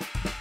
you